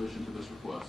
opposition to this request?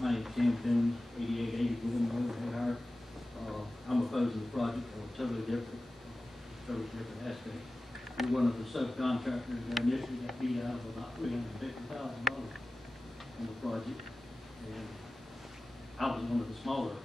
My Coons, eighty-eight eighty Golden Road, Uh, I'm opposed to the project on a totally different, totally different aspect. We're one of the subcontractors that initially got beat out of about three hundred fifty thousand dollars on the project. And I was one of the smaller.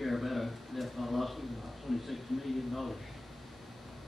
Carabetta left my lawsuit about twenty-six million dollars.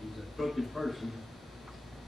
He's a crooked person.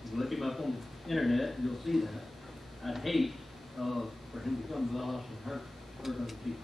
You can look him up on the internet, and you'll see that. I'd hate, uh, for him to come to the house and hurt, hurt other people.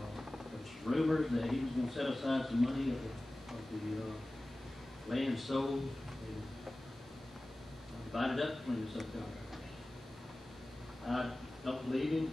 Uh, There's rumors that he was gonna set aside some money of the, of the, uh, land sold and divide it up between the subcontractors. I don't believe him.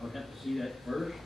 I would have to see that first.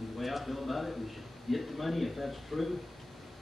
The way I feel about it, we should get the money if that's true,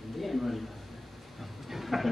and then run him out there.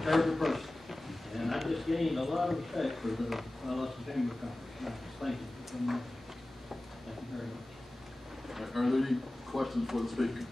Terrible person. And I just gained a lot of respect for the Wallace Chamber of Commerce. And I just Thank you for coming up. Thank you very much. Are are there any questions for the speaker?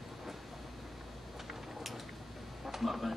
Not, thank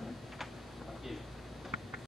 you.